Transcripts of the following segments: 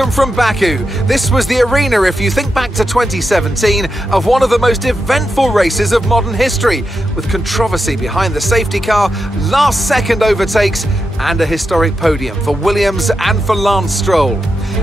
From Baku, this was the arena, if you think back to 2017, of one of the most eventful races of modern history, with controversy behind the safety car, last second overtakes, and a historic podium for Williams and for Lance Stroll.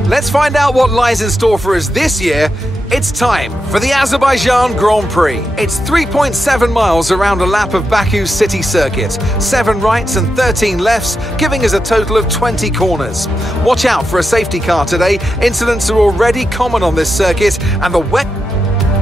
Let's find out what lies in store for us this year. It's time for the Azerbaijan Grand Prix. It's 3.7 miles around a lap of Baku's city circuit, 7 rights and 13 lefts, giving us a total of 20 corners. Watch out for a safety car today. Incidents are already common on this circuit, and the wet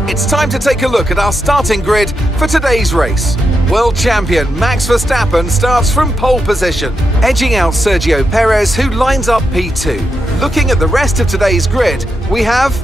it's time to take a look at our starting grid for today's race. World champion Max Verstappen starts from pole position, edging out Sergio Perez, who lines up P2. Looking at the rest of today's grid, we have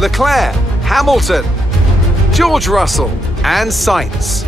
Leclerc, Hamilton, George Russell, and Sainz,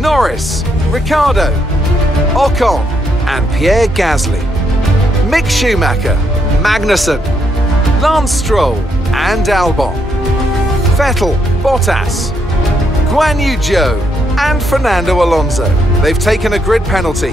Norris, Ricciardo, Ocon, and Pierre Gasly, Mick Schumacher, Magnussen, Lance Stroll, and Albon, Vettel, Bottas, Guan Yu Zhou, and Fernando Alonso. They've taken a grid penalty.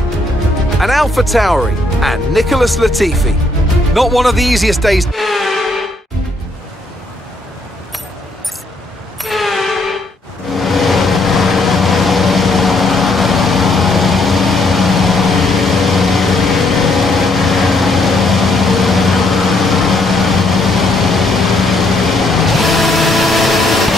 And Alpha Tauri and Nicholas Latifi. Not one of the easiest days.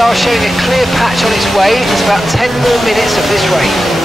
Showing a clear patch on its way. It's about 10 more minutes of this rain.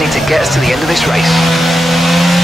Need to get us to the end of this race.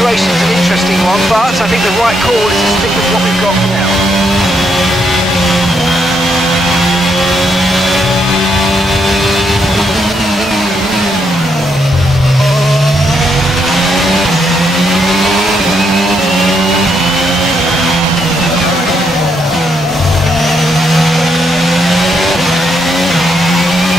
The is an interesting one, but I think the right call is to stick with what we've got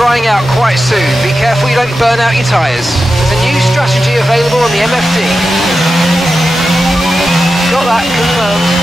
drying out quite soon. Be careful you don't burn out your tyres. There's a new strategy available on the MFD. Got that confirmed.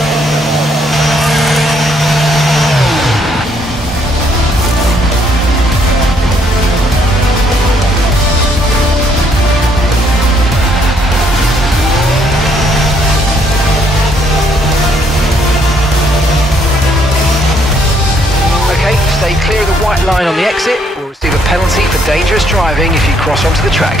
Okay, stay clear of the white line on the exit. We'll receive a penalty for dangerous driving if you cross onto the track.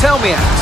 Tell me, Ant,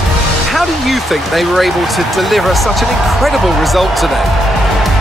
how do you think they were able to deliver such an incredible result today?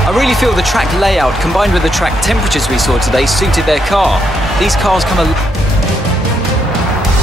I really feel the track layout combined with the track temperatures we saw today suited their car. These cars come a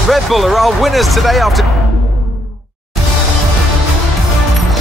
Red Bull are our winners today after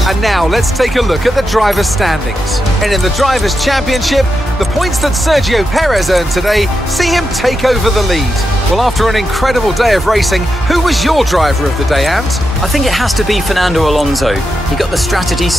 And now let's take a look at the drivers' standings. And in the Drivers' Championship, the points that Sergio Perez earned today see him take over the lead. Well, after an incredible day of racing, who was your driver of the day, Ant? I think it has to be Fernando Alonso. He got the strategy